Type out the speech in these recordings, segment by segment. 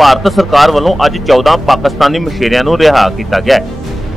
ਭਾਰਤ ਸਰਕਾਰ ਵੱਲੋਂ ਅੱਜ 14 ਪਾਕਿਸਤਾਨੀ ਮਸ਼ੇਰਿਆਂ ਨੂੰ ਰਿਹਾ ਕੀਤਾ ਗਿਆ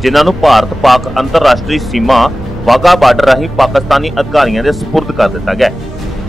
ਜਿਨ੍ਹਾਂ ਨੂੰ ਭਾਰਤ-ਪਾਕ ਅੰਤਰਰਾਸ਼ਟਰੀ ਸੀਮਾ ਵਾਗਾ ਬਾਰਡਰ ਰਾਹੀਂ ਪਾਕਿਸਤਾਨੀ ਅਧਿਕਾਰੀਆਂ ਦੇ ਸਪੁਰਦ ਕਰ ਦਿੱਤਾ ਗਿਆ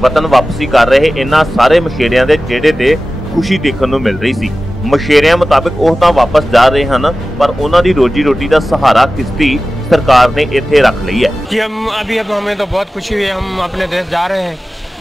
ਵਤਨ ਵਾਪਸੀ ਕਰ ਰਹੇ ਇਹਨਾਂ ਸਾਰੇ ਮਸ਼ੇਰਿਆਂ ਦੇ ਚਿਹਰੇ ਤੇ ਖੁਸ਼ੀ ਦੇਖਣ ਨੂੰ ਮਿਲ ਰਹੀ ਸੀ। ਮਸ਼ੇਰਿਆਂ ਮੁਤਾਬਕ ਉਹ ਤਾਂ ਵਾਪਸ ਜਾ ਰਹੇ ਹਨ, ਪਰ ਉਹਨਾਂ ਦੀ ਰੋਜੀ ਰੋਟੀ ਦਾ ਸਹਾਰਾ ਕਿਸ਼ਤੀ ਸਰਕਾਰ ਨੇ ਇੱਥੇ ਰੱਖ ਲਈ ਹੈ। ਕਿ ਹਮ ਅਭੀ ਅਬ ਹਮੇ ਤਾਂ ਬਹੁਤ ਖੁਸ਼ੀ ਹੋਈ ਹਮ ਆਪਣੇ ਦੇਸ਼ ਜਾ ਰਹੇ ਹੈ।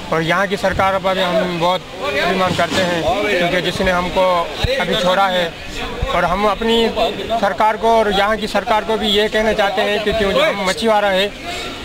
اور یہاں کی سرکار پر ہم بہت ابھیمان کرتے ہیں، کیونکہ جس نے ہم کو ابھی چھوڑا ہے۔ اور ہم اپنی سرکار کو اور یہاں کی سرکار کو بھی یہ کہنا چاہتے ہیں کہ کیوں جو ہم مچھیوارا ہے،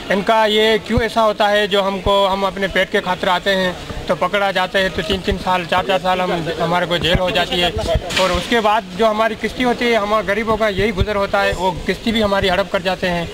ان کا یہ کیوں ایسا ہوتا ہے جو ہم کو، ہم اپنے پیٹ کے خاطر آتے ہیں، تو پکڑا جاتا ہے تو تین تین سال، چار چار سال ہم ہمارے کو جیل ہو جاتی ہے۔ اور اس کے بعد جو ہماری کشتی ہوتی ہے، ہمارے غریبوں کا یہی گزر ہوتا ہے، وہ کشتی بھی ہماری ہڑپ کر جاتے ہیں۔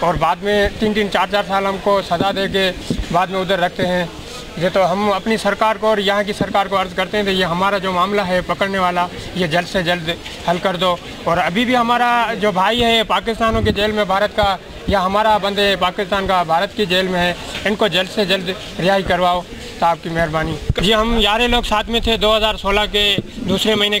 اور بعد میں تین تین، چار چار سال ہم کو سزا دے کے بعد میں ادھر رکھتے ہیں۔ یہ تو ہم اپنی سرکار کو اور یہاں کی سرکار کو عرض کرتے ہیں کہ یہ ہمارا جو معاملہ ہے، پکڑنے والا، یہ جلد سے جلد حل کر دو۔ اور ابھی بھی ہمارا جو بھائی ہے پاکستانوں کی جیل میں بھارت کا، یا ہمارا بندے پاکستان کا بھارت کی جیل میں ہے، ان کو جلد سے جلد رہائی کرواؤ۔ آپ کی مہربانی۔ جی ہم گیارہ لوگ ساتھ میں تھے دو ہزار سولہ کے دوسرے مہینے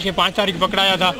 کے پانچ تاریخ پکڑایا تھا۔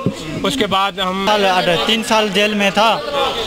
اس کے بعد ہم تین سال جیل میں تھا۔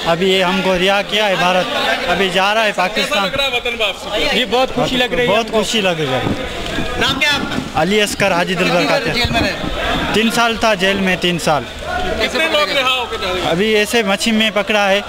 ابھی ہم کو رہا کیا ہے بھارت۔ ابھی جا رہا ہے پاکستان۔ جی بہت خوشی لگ رہی ہے۔ بہت خوشی لگ رہی ہے۔ علی اسکر حاجی دلبر تین سال تھا جیل میں تین سال۔ ابھی ایسے مچھی میں پکڑا ہے۔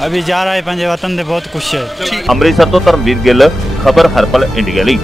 ابھی جا رہا ہے پنجے وطن، دے بہت خوش ہے۔ امرتسر تو ترمیر گل، خبر ہر پل انڈیا لی